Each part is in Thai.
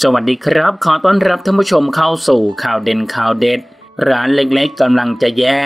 สวัสดีครับ ขอต้อนรับท่านผู้ชมเข้าสู่ข่าวเด่นข่าวเด็ด ร้านเล็กๆกำลังจะแย่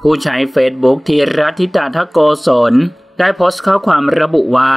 ผู้ใช้เฟซบุ๊กทีรัติตาทโกศล ได้โพสต์ข้อความระบุว่า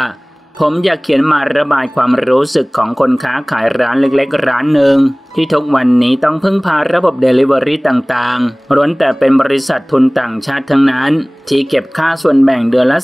ผมอยากเขียนมาระบายความรู้สึกของคนค้าขายร้านเล็กๆ ร้านหนึ่ง ที่ทุกวันนี้ต้องพึ่งพาระบบเดลิเวอรี่ต่างๆล้วนแต่เป็นบริษัททุนต่างชาติทั้งนั้น ที่เก็บค่าส่วนแบ่งเดือนละ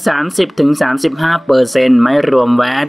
30-35%เปอร์เซ็นต์ไม่รวมแวต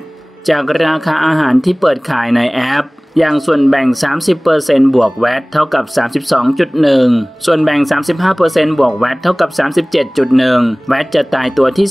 จากราคาอาหารที่เปิดขายในแอป อย่างส่วนแบ่ง 30%บวกแวตเท่ากับ 32.1 ส่วนแบ่ง 35%บวกแวตเท่ากับ 37.1 แวตจะตายตัวที่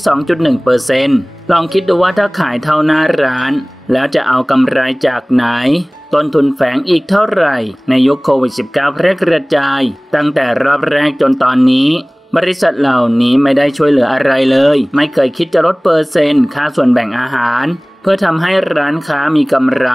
2.1%ลองคิดดูว่าถ้าขายเท่าหน้าร้าน แล้วจะเอากำไรจากไหนต้นทุนแฝงอีกเท่าไหร่ ในยุคโควิด -19 แพร่กระจาย ตั้งแต่รอบแรกจนตอนนี้ บริษัทเหล่านี้ไม่ได้ช่วยเหลืออะไรเลย ไม่เคยคิดจะลดเปอร์เซ็นต์ ค่าส่วนแบ่งอาหาร เพื่อทำให้ร้านค้ามีกำไร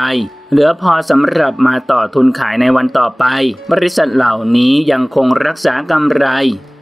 เหลือพอสำหรับมาต่อทุนขายในวันต่อไป บริษัทเหล่านี้ยังคงรักษากำไร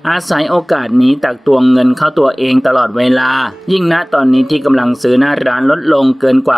อาศัยโอกาสนี้ตักตวงเงินเข้าตัวเองตลอดเวลา ยิ่งณตอนนี้ที่กำลังซื้อหน้าร้านลดลงเกินกว่า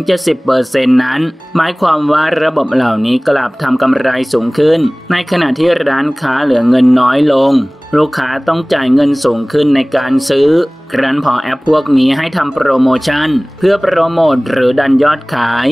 60-70%นั้น หมายความว่าระบบเหล่านี้กลับทำกำไรสูงขึ้น ในขณะที่ร้านค้าเหลือเงินน้อยลง ลูกค้าต้องจ่ายเงินสูงขึ้นในการซื้อครั้นพอแอปพวกนี้ให้ทำโปรโมชั่น เพื่อโปรโมทหรือดันยอดขาย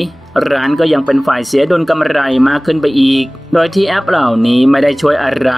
ร้านก็ยังเป็นฝ่ายเสียดุลกำไรมากขึ้นไปอีก โดยที่แอปเหล่านี้ไม่ได้ช่วยอะไร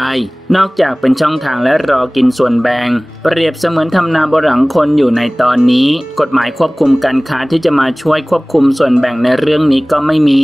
นอกจากเป็นช่องทางและรอกินส่วนแบ่ง เปรียบเสมือนทำนาบหลังคนอยู่ในตอนนี้ กฎหมายควบคุมการค้าที่จะมาช่วยควบคุมส่วนแบ่งในเรื่องนี้ก็ไม่มี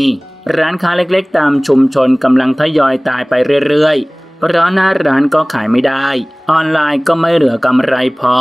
ร้านค้าเล็กๆ ตามชุมชนกำลังทยอยตายไปเรื่อยๆ เพราะหน้าร้านก็ขายไม่ได้ ออนไลน์ก็ไม่เหลือกำไรพอ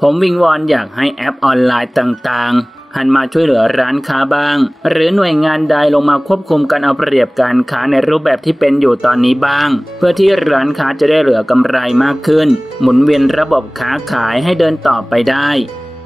ผมวิงวอนอยากให้แอปออนไลน์ต่างๆ หันมาช่วยเหลือร้านค้าบ้าง หรือหน่วยงานใดลงมาควบคุมการเอาเปรียบการค้าในรูปแบบที่เป็นอยู่ตอนนี้บ้าง เพื่อที่ร้านค้าจะได้เหลือกำไรมากขึ้น หมุนเวียนระบบค้าขายให้เดินต่อไปได้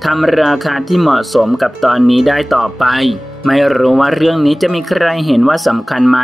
ทำราคาที่เหมาะสมกับตอนนี้ได้ต่อไป ไม่รู้ว่าเรื่องนี้จะมีใครเห็นว่าสำคัญไหม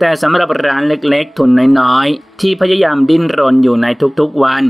แต่สำหรับร้านเล็กๆ ทุนน้อยๆ ที่พยายามดิ้นรนอยู่ในทุกๆวัน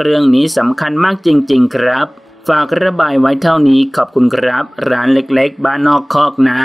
เรื่องนี้สำคัญมากจริงๆครับ ฝากระบายไว้เท่านี้ขอบคุณครับ ร้านเล็กๆ บ้านนอกคอกนา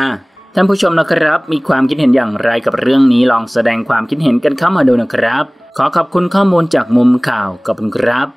ท่านผู้ชมนะครับ มีความคิดเห็นอย่างไรกับเรื่องนี้ลองแสดงความคิดเห็นกันเข้ามาดูนะครับ ขอขอบคุณข้อมูลจากมุมข่าวขอบคุณครับ